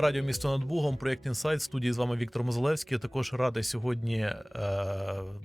На радіо місто над Бугом, проєкт Інсайт. Студії з вами Віктор Мозалевський. Я також радий сьогодні е,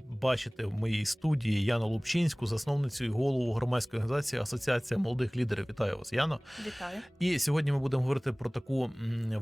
бачити в моїй студії Яну Лупчинську, засновницю і голову громадської організації Асоціація молодих лідерів. Вітаю вас, Яно. Вітаю. І сьогодні ми будемо говорити про таку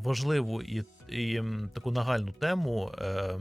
важливу і, і таку нагальну тему е, е,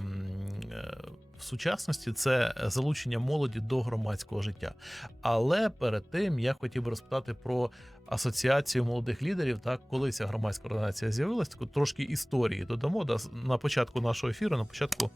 сучасності це залучення молоді до громадського життя. Але перед тим я хотів би розпитати про асоціацію молодих лідерів. Так, коли ця громадська організація з'явилась, трошки історії додамо да, на початку нашого ефіру, на початку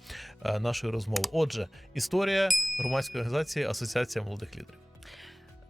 е, нашої розмови. Отже, історія громадської організації Асоціація молодих лідерів.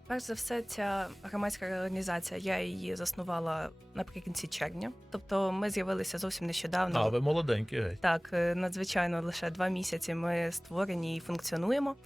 Перш за все, ця громадська організація, я її заснувала наприкінці червня. Тобто ми з'явилися зовсім нещодавно. А ви молоденькі. Так, е, надзвичайно лише два місяці ми створені і функціонуємо.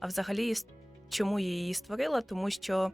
А взагалі, чому я її створила? Тому що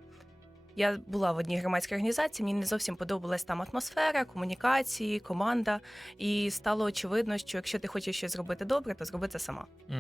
я була в одній громадській організації, мені не зовсім подобалась там атмосфера, комунікації, команда. І стало очевидно, що якщо ти хочеш щось зробити добре, то зроби це сама. Угу.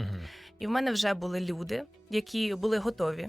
І в мене вже були люди, які були готові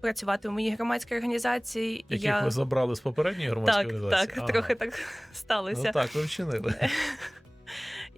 працювати в моїй громадській організації. Яких ви забрали з попередньої громадської так, організації? так, Ага. трохи так сталося. Ну так, ви вчинили.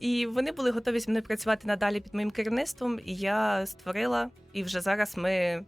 І вони були готові зі мною працювати надалі під моїм керівництвом. І я створила, і вже зараз ми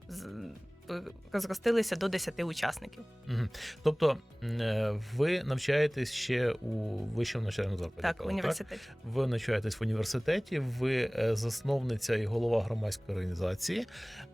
з- розростилися до 10 учасників. Мгм. Тобто е, ви навчаєтесь ще у вищому навчальному закладі? Так, в університеті. Ви навчаєтесь в університеті, ви е, засновниця і голова громадської організації.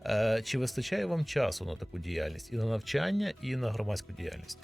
Е, Чи вистачає вам часу на таку діяльність і на навчання, і на громадську діяльність?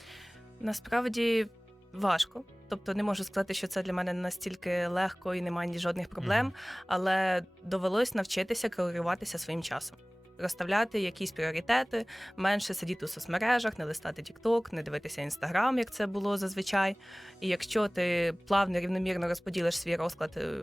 Насправді важко. Тобто не можу сказати, що це для мене настільки легко і немає ні жодних проблем, Мгм. але довелось навчитися керуватися своїм часом. Розставляти якісь пріоритети, менше сидіти у соцмережах, не листати TikTok, не дивитися Інстаграм, як це було зазвичай. І якщо ти плавно рівномірно розподілиш свій розклад е,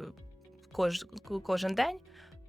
кож, кожен день,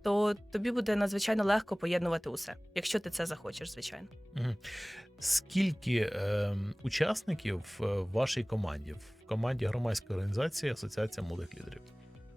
то тобі буде надзвичайно легко поєднувати усе, якщо ти це захочеш, звичайно. Скільки е, учасників в вашій команді, в команді громадської організації Асоціація молодих лідерів?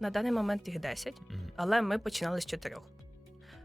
На даний момент їх 10. Мгм. але ми починали з чотирьох.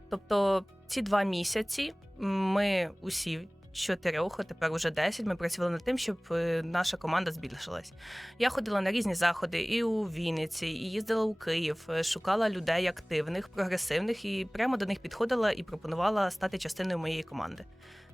Тобто ці два місяці ми усі чотирьох, а тепер уже 10, ми працювали над тим, щоб е, наша команда збільшилась. Я ходила на різні заходи і у Вінниці, і їздила у Київ, е, шукала людей активних, прогресивних, і прямо до них підходила і пропонувала стати частиною моєї команди.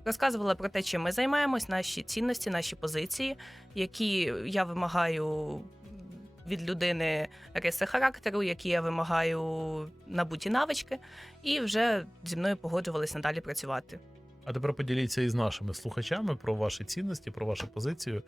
Розказувала про те, чим ми займаємось, наші цінності, наші позиції, які я вимагаю від людини риси характеру, які я вимагаю набуті навички, і вже зі мною погоджувались надалі працювати. А тепер поділіться із нашими слухачами про ваші цінності, про вашу позицію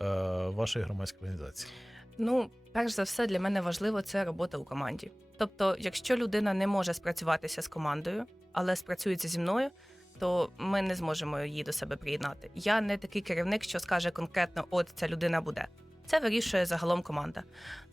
е, вашої громадської організації. Ну, перш за все, для мене важливо це робота у команді. Тобто, якщо людина не може спрацюватися з командою, але спрацюється зі мною, то ми не зможемо її до себе приєднати. Я не такий керівник, що скаже конкретно, от ця людина буде. Це вирішує загалом команда.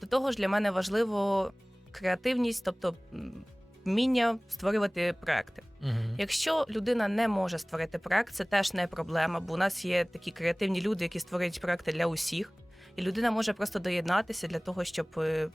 До того ж, для мене важливо креативність, тобто вміння створювати проекти. Угу. Якщо людина не може створити проект, це теж не проблема, бо у нас є такі креативні люди, які створюють проекти для усіх, і людина може просто доєднатися для того, щоб е,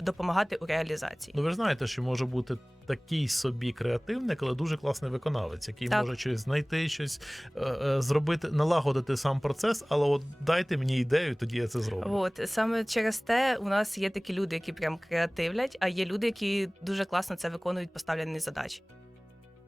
допомагати у реалізації. Ну, ви ж знаєте, що може бути такий собі креативник, але дуже класний виконавець, який Так. може щось знайти, щось е, е, зробити, налагодити сам процес, але от дайте мені ідею, тоді я це зроблю. От саме через те у нас є такі люди, які прям креативлять, а є люди, які дуже класно це виконують поставлені задачі.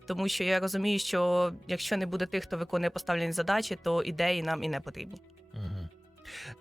Тому що я розумію, що якщо не буде тих, хто виконує поставлені задачі, то ідеї нам і не потрібні. Угу.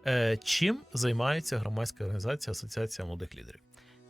Е, чим займається громадська організація Асоціація молодих лідерів?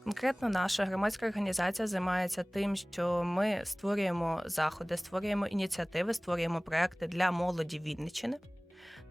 Конкретно наша громадська організація займається тим, що ми створюємо заходи, створюємо ініціативи, створюємо проекти для молоді Вінниччини.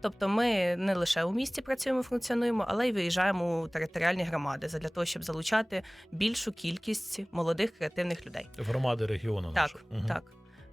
Тобто ми не лише у місті працюємо, функціонуємо, але й виїжджаємо у територіальні громади для того, щоб залучати більшу кількість молодих креативних людей. Громади регіону Так, нашого. Так.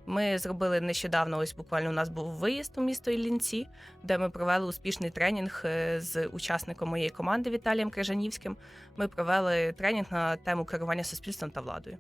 Ми зробили нещодавно. Ось буквально у нас був виїзд у місто Іллінці, де ми провели успішний тренінг е, з учасником моєї команди Віталієм Крижанівським. Ми провели тренінг на тему керування суспільством та владою.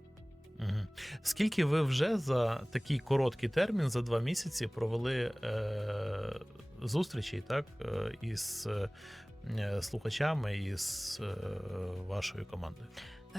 Угу. Скільки ви вже за такий короткий термін, за два місяці, провели е, зустрічей так, е, із е, слухачами, із е, вашою командою?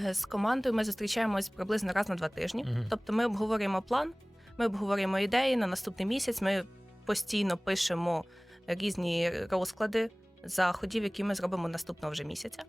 Е, З командою ми зустрічаємось приблизно раз на два тижні. Мгм. Тобто ми обговорюємо план, ми обговорюємо ідеї на наступний місяць. Ми постійно пишемо різні розклади заходів, які ми зробимо наступного вже місяця.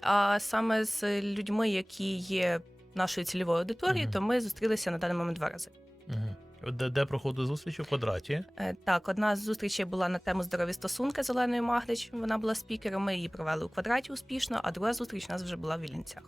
А саме з людьми, які є нашою цільовою аудиторією, Мгм. то ми зустрілися на даний момент два рази. Мгм. Де, де проходить зустріч у квадраті? Е, Так, одна з зустрічей була на тему здорові стосунки з Оленою Маглич. Вона була спікером. Ми її провели у квадраті успішно, а друга зустріч у нас вже була в Вільнянцях.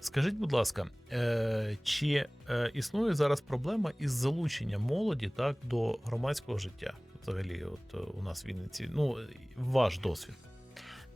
Скажіть, будь ласка, е, чи е, існує зараз проблема із залученням молоді так до громадського життя? Взагалі, от е, у нас в Вінниці, ну ваш досвід.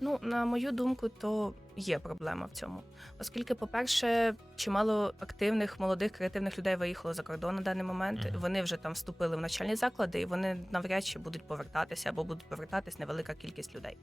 Ну, на мою думку, то є проблема в цьому. Оскільки, по-перше, чимало активних молодих креативних людей виїхало за кордон на даний момент. Мгм. Вони вже там вступили в навчальні заклади, і вони навряд чи будуть повертатися або будуть повертатись невелика кількість людей.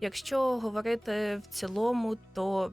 Якщо говорити в цілому, то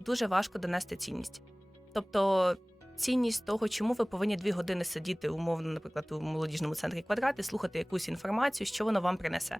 дуже важко донести цінність. Тобто цінність того, чому ви повинні дві години сидіти умовно, наприклад, у молодіжному центрі квадрат і слухати якусь інформацію, що воно вам принесе.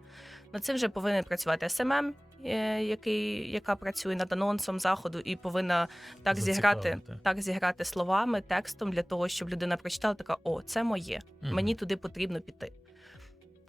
Над цим вже повинен працювати СММ, е, який, яка працює над анонсом заходу, і повинна так зіграти, так зіграти словами, текстом для того, щоб людина прочитала така: о, це моє, мені туди потрібно піти.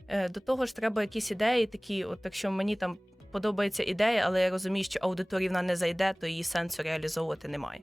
Е, До того ж, треба якісь ідеї, такі, от якщо мені там подобається ідея, але я розумію, що аудиторії вона не зайде, то її сенсу реалізовувати немає.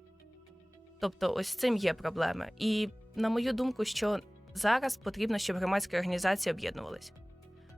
Тобто, ось цим є проблеми. І на мою думку, що зараз потрібно, щоб громадські організації об'єднувалися.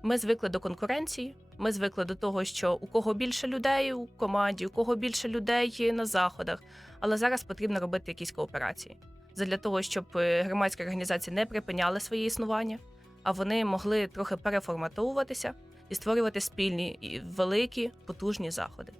Ми звикли до конкуренції, ми звикли до того, що у кого більше людей у команді, у кого більше людей на заходах. Але зараз потрібно робити якісь кооперації задля того, щоб е, громадські організації не припиняли своє існування, а вони могли трохи переформатовуватися і створювати спільні і великі потужні заходи.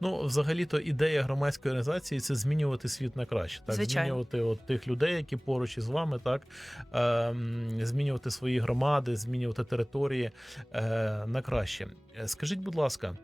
Ну, взагалі-то ідея громадської організації це змінювати світ на краще. Так, Звичайно. змінювати от тих людей, які поруч із вами, так ем, змінювати свої громади, змінювати території е, на краще. Е, Скажіть, будь ласка.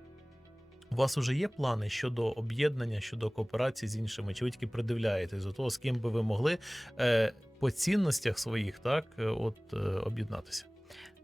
У вас вже є плани щодо об'єднання, щодо кооперації з іншими? Чи ви тільки придивляєтесь до того, з ким би ви могли е, по цінностях своїх так е, от е, об'єднатися?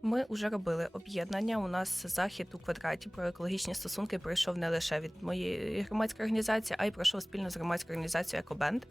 Ми вже робили об'єднання. У нас захід у квадраті про екологічні стосунки пройшов не лише від моєї громадської організації, а й пройшов спільно з громадською організацією Екобенд,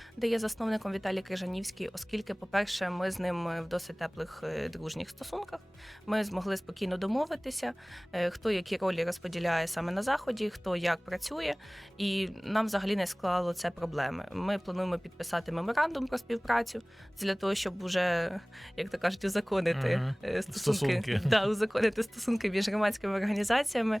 де є засновником Віталій Крижанівський. Оскільки, по-перше, ми з ним в досить теплих е, дружніх стосунках. Ми змогли спокійно домовитися, е, хто які ролі розподіляє саме на заході, хто як працює, і нам взагалі не склало це проблеми. Ми плануємо підписати меморандум про співпрацю для того, щоб уже, як то кажуть, узаконити е, стосунки, Стосунки. Да, узаконити стосунки між громадськими організаціями,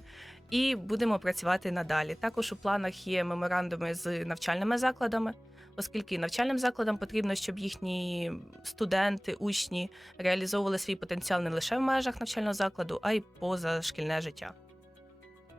і будемо працювати надалі. Також у планах є меморандуми з навчальними закладами. Оскільки навчальним закладам потрібно, щоб їхні студенти, учні реалізовували свій потенціал не лише в межах навчального закладу, а й поза шкільне життя.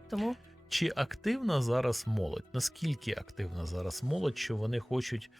Тому Чи активна зараз молодь? Наскільки активна зараз молодь, що вони хочуть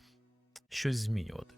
щось змінювати?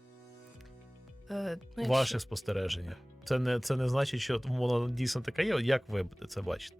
е, ну, якщо- спостереження. Це не, це не значить, що воно дійсно таке є. Як ви це бачите?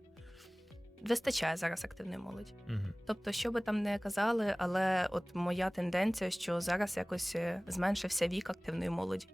вистачає зараз активної молоді. Угу. Тобто, що би там не казали, але от моя тенденція, що зараз якось е, зменшився вік активної молоді.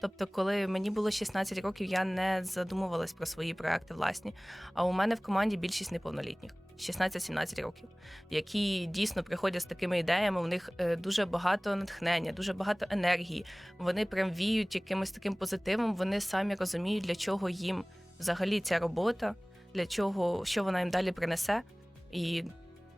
Тобто, коли мені було 16 років, я не задумувалась про свої проекти власні. А у мене в команді більшість неповнолітніх 16-17 років, які дійсно приходять з такими ідеями. У них е, дуже багато натхнення, дуже багато енергії. Вони прям віють якимось таким позитивом. Вони самі розуміють, для чого їм взагалі ця робота, для чого що вона їм далі принесе. І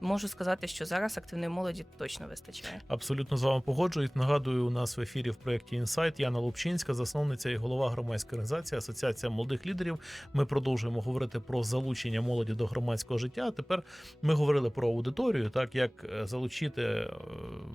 можу сказати, що зараз активної молоді точно вистачає. Абсолютно з вами погоджуюсь. Нагадую, у нас в ефірі в проєкті Інсайт Яна Лупчинська, засновниця і голова громадської організації Асоціація молодих лідерів. Ми продовжуємо говорити про залучення молоді до громадського життя. А тепер ми говорили про аудиторію, так як е, залучити е,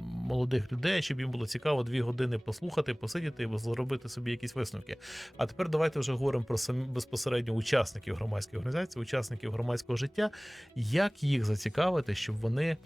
молодих людей, щоб їм було цікаво дві години послухати, посидіти і зробити собі якісь висновки. А тепер давайте вже говоримо про самі безпосередньо учасників громадської організації, учасників громадського життя. Як їх зацікавити, щоб вони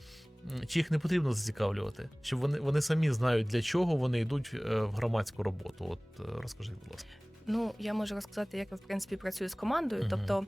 чи їх не потрібно зацікавлювати, щоб вони, вони самі знають для чого вони йдуть е, в громадську роботу. От е, розкажіть, будь ласка. Ну, я можу розказати, як я в принципі працюю з командою. Угу. Тобто,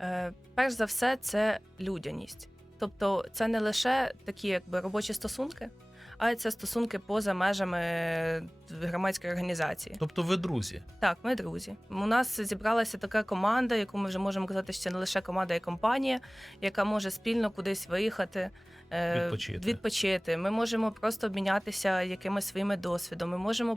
е, перш за все, це людяність. Тобто, це не лише такі якби робочі стосунки, а це стосунки поза межами е, громадської організації. Тобто ви друзі. Так, ми друзі. У нас зібралася така команда, яку ми вже можемо казати, що це не лише команда, а й компанія, яка може спільно кудись виїхати, е, Відпочити. відпочити. Ми можемо просто обмінятися якимось своїми досвідом. Ми можемо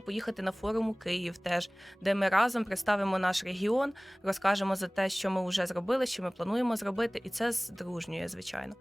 поїхати на форум у Київ, теж де ми разом представимо наш регіон, розкажемо за те, що ми вже зробили, що ми плануємо зробити, і це здружнює, звичайно.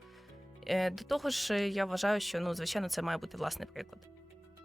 Е, До того ж, е, я вважаю, що ну, звичайно, це має бути власний приклад.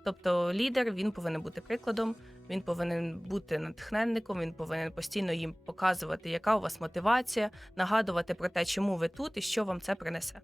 Тобто лідер він повинен бути прикладом, він повинен бути натхненником, він повинен постійно їм показувати, яка у вас мотивація, нагадувати про те, чому ви тут і що вам це принесе.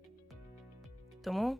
Тому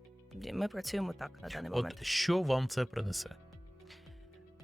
ми працюємо так на даний момент. От що вам це принесе?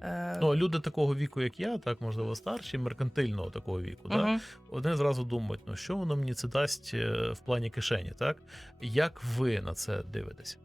Е, Ну, люди такого віку, як я, так можливо, старші, меркантильного такого віку, да? вони зразу думають, ну що воно мені це дасть е, в плані кишені, так? Як ви на це дивитесь?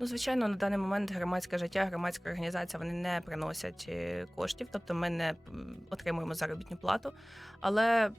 Ну, звичайно, на даний момент громадське життя, громадська організація вони не приносять е, коштів, тобто ми не отримуємо заробітну плату. Але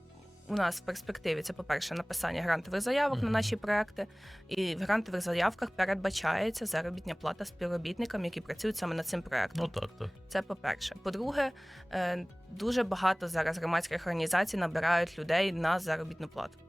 у нас в перспективі це, по-перше, написання грантових заявок на наші проекти, і в грантових заявках передбачається заробітня плата співробітникам, які працюють саме над цим проектом. Ну так, так. Це по-перше. По-друге, е, дуже багато зараз громадських організацій набирають людей на заробітну плату.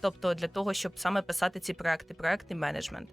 Тобто для того, щоб саме писати ці проекти, проектний менеджмент.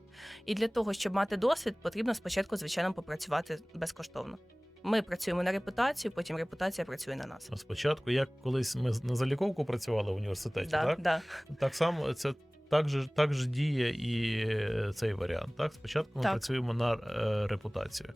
І для того, щоб мати досвід, потрібно спочатку, звичайно, попрацювати безкоштовно. Ми працюємо на репутацію, потім репутація працює на нас. Спочатку, як колись ми на заліковку працювали в університеті, Да, так? да. Так само це так же, так же діє і е, цей варіант. Так, спочатку ми Так. працюємо на е, репутацію.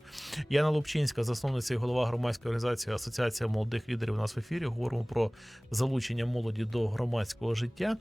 Яна Лупчинська, засновниця і голова громадської організації Асоціація молодих лідерів. У нас в ефірі говоримо про залучення молоді до громадського життя.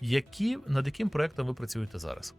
Які над яким проектом ви працюєте зараз?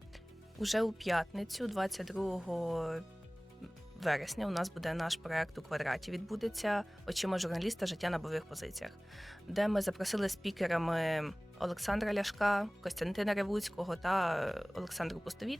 Уже у п'ятницю, 22 вересня, у нас буде наш проект у квадраті. Відбудеться очима журналіста життя на бойових позиціях, де ми запросили спікерами Олександра Ляшка, Костянтина Ревуцького та Олександру Пустовіт,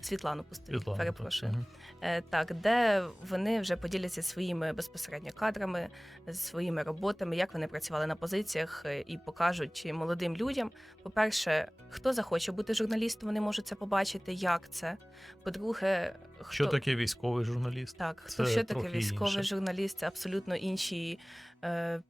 Світлану Пустовіт, Світлана, перепрошую. Мгм. Е, Так, де вони вже поділяться своїми безпосередньо кадрами, своїми роботами, як вони працювали на позиціях, е, і покажуть молодим людям. По-перше, хто захоче бути журналістом, вони можуть це побачити, як це. По-друге, хто Що таке військовий журналіст? так, Це хто що таке військовий інше. журналіст, це абсолютно інші е,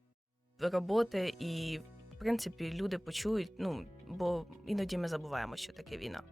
роботи, і в принципі люди почують. Ну бо іноді ми забуваємо, що таке війна.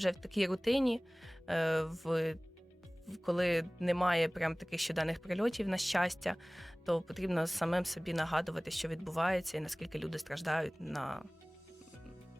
Вже в такій рутині, е, в, в- коли немає прям таких щоденних прильотів на щастя, то потрібно самим собі нагадувати, що відбувається, і наскільки люди страждають на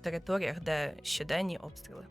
територіях, де щоденні обстріли.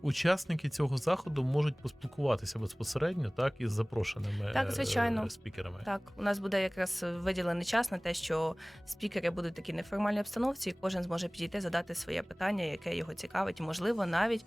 Учасники цього заходу можуть поспілкуватися безпосередньо, так із запрошеними Так, е, звичайно. спікерами. Так, у нас буде якраз виділений час на те, що спікери будуть в такій неформальній обстановці, і кожен зможе підійти, задати своє питання, яке його цікавить, і можливо навіть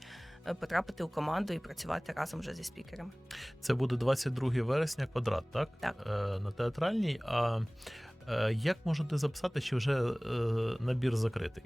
е, потрапити у команду і працювати разом вже зі спікерами. Це буде 22 вересня, квадрат, так? Так. Е, на театральній. А е, як можете записати, чи вже е, набір закритий?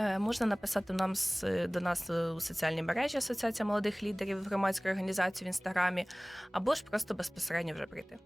Е, Можна написати нам з- до нас е, у соціальній мережі Асоціація молодих лідерів громадської організації в інстаграмі, або ж просто безпосередньо вже прийти.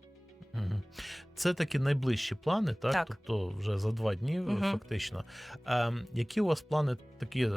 Це такі найближчі плани, так? Так. Тобто вже за два дні Мгм. фактично. А, які у вас плани такі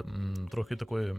трохи такої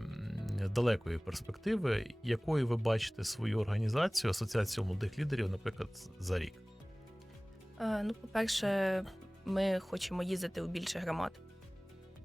далекої перспективи, якою ви бачите свою організацію, Асоціацію молодих лідерів, наприклад, за рік? Е, Ну, по-перше, ми хочемо їздити у більше громад.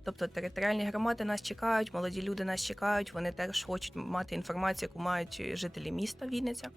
Тобто територіальні громади нас чекають, молоді люди нас чекають, вони теж хочуть мати інформацію, яку мають жителі міста Вінниця.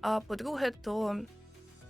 А по-друге, то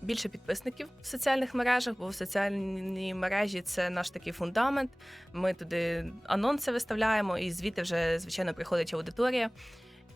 більше підписників в соціальних мережах, бо в соціальній мережі це наш такий фундамент. Ми туди анонси виставляємо, і звідти вже, звичайно, приходить аудиторія.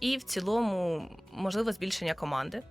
І в цілому, можливо, збільшення команди.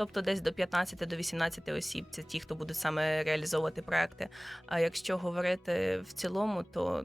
Тобто десь до 15 до 18 осіб це ті, хто будуть саме реалізовувати проекти. А якщо говорити в цілому, то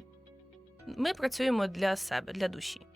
ми працюємо для себе, для душі.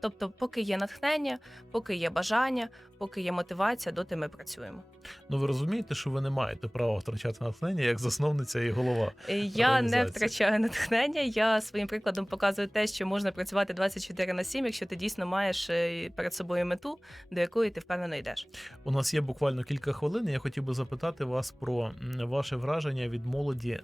Тобто, поки є натхнення, поки є бажання, поки є мотивація, доти ми працюємо. Ну ви розумієте, що ви не маєте права втрачати натхнення як засновниця і голова. Е, Я не втрачаю натхнення. Я своїм прикладом показую те, що можна працювати 24 на 7, якщо ти дійсно маєш е, перед собою мету, до якої ти впевнено йдеш. У нас є буквально кілька хвилин. Я хотів би запитати вас про ваше враження від молоді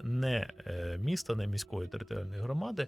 не е, міста, не міської територіальної громади.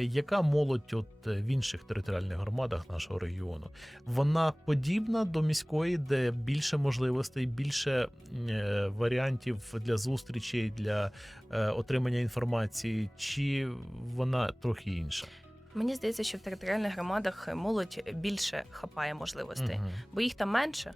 Яка молодь от в інших територіальних громадах нашого регіону? Вона подібна до міської, де більше можливостей, більше е, варіантів для зустрічей, для е, отримання інформації, чи вона трохи інша? Мені здається, що в територіальних громадах молодь більше хапає можливостей, угу. бо їх там менше.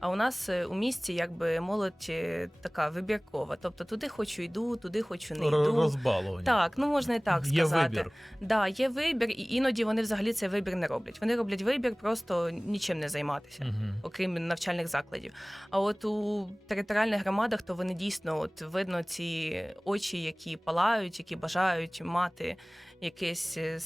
А у нас е, у місті якби молодь е, така вибіркова. Тобто туди хочу йду, туди хочу не йду. Розбалування. Так, ну можна і так Є сказати. вибір. Да, є вибір, і іноді вони взагалі цей вибір не роблять. Вони роблять вибір просто нічим не займатися. Мгм. окрім навчальних закладів. А от у територіальних громадах то вони дійсно от видно ці очі, які палають, які бажають мати якесь е,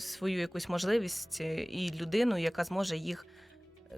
свою якусь можливість і людину, яка зможе їх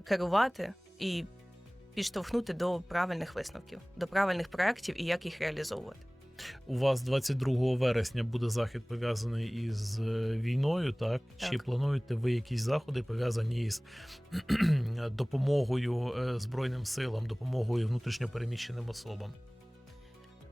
керувати і підштовхнути до правильних висновків, до правильних проєктів і як їх реалізовувати. У вас 22 вересня буде захід пов'язаний із е, війною, так? Чи плануєте ви якісь заходи пов'язані із допомогою е, Збройним силам, допомогою внутрішньопереміщеним особам?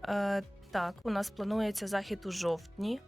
Е, так, у нас планується захід у жовтні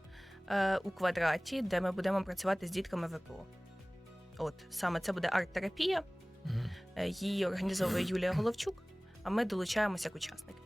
е, у квадраті, де ми будемо працювати з дітками ВПО. От саме це буде арт-терапія. Е, Її організовує Юлія Головчук, а ми долучаємося як учасники.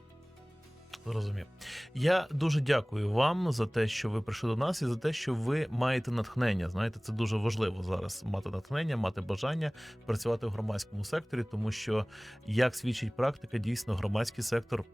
Зрозумів. Я дуже дякую вам за те, що ви прийшли до нас, і за те, що ви маєте натхнення. Знаєте, це дуже важливо зараз мати натхнення, мати бажання працювати в громадському секторі, тому що, як свідчить практика, дійсно громадський сектор.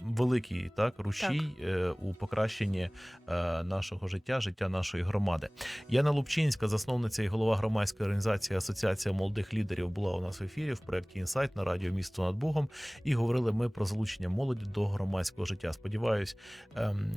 Великий так рушій е, у покращенні е, нашого життя, життя нашої громади. Яна Лупчинська, засновниця і голова громадської організації Асоціація молодих лідерів, була у нас в ефірі в проєкті Інсайт на радіо Місто над Богом. І говорили ми про залучення молоді до громадського життя. Сподіваюсь, ем,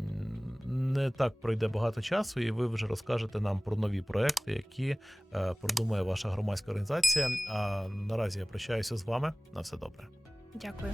не так пройде багато часу, і ви вже розкажете нам про нові проекти, які е, продумає ваша громадська організація. А наразі я прощаюся з вами. На все добре. Дякую.